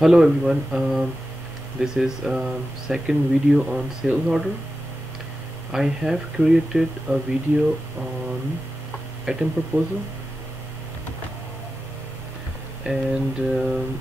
hello everyone. Um, this is um, second video on sales order. I have created a video on item proposal. And um,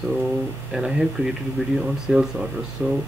so and I have created a video on sales order. So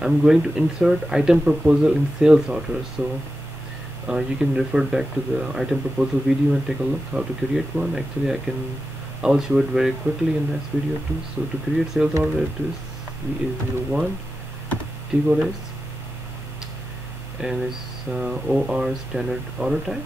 I'm going to insert item proposal in sales order. So uh, you can refer back to the item proposal video and take a look how to create one. Actually I can I'll show it very quickly in this video too. So to create sales order it is VA01 T is and it's uh, OR standard order type.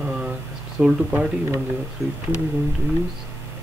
Uh, sold to party 1032 we're going to use.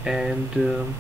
And um,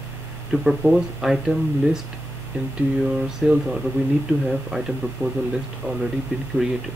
to propose item list into your sales order we need to have item proposal list already been created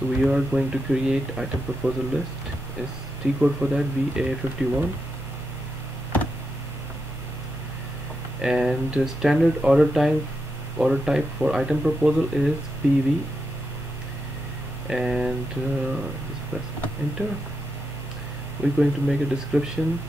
so we are going to create item proposal list. Is T code for that VA51 and uh, standard order time order type for item proposal is PV and uh, just press enter. We're going to make a description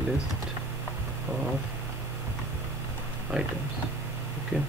list of items. Okay.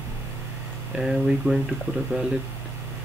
And we're going to put a valid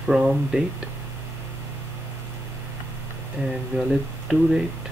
from date and valid to date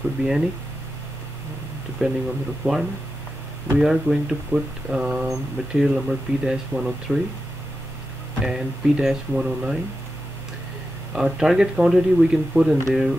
could be any depending on the requirement. We are going to put um, material number P-103 and P-109 our target quantity we can put in there.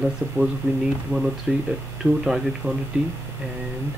Let's suppose we need 103 uh, 2 target quantity and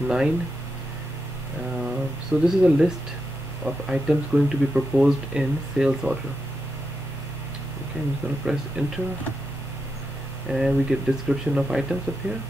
9 uh, so this is a list of items going to be proposed in sales order. Okay I'm just going to press enter. And we get description of items up here.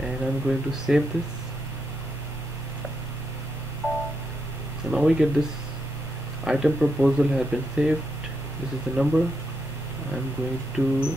And I'm going to save this. So now we get this item proposal has been saved. This is the number. I'm going to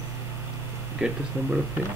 get this number up here.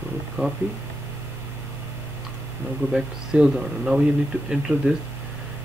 Control copy. Now go back to sales order. Now you need to enter this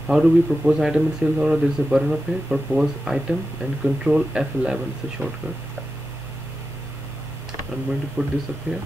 how do we propose item in sales order? There's a button up here propose item and control F11 is a shortcut. I'm going to put this up here.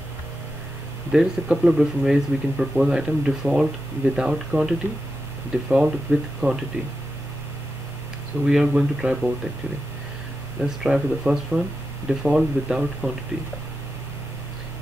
There is a couple of different ways we can propose item. Default without quantity default with quantity. So we are going to try both actually. Let's try for the first one default without quantity.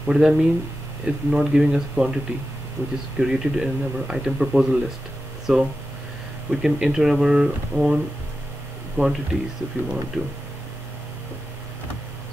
What does that mean? It's not giving us quantity which is created in our item proposal list. So we can enter our own quantities if you want to.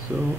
So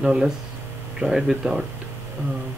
now let's try it without um,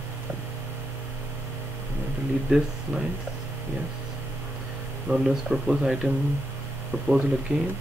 delete this lines yes. Now let's propose item proposal again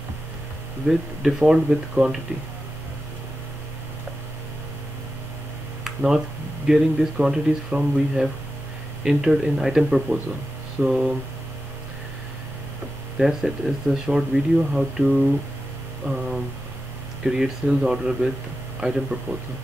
with default with quantity. Now it's getting these quantities from we have entered in item proposal. So that's it. It's a short video how to um, create sales order with item proposal.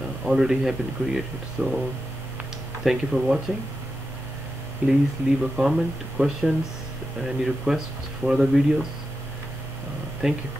Uh, already have been created. So thank you for watching. Please leave a comment questions any requests for other videos. Uh, thank you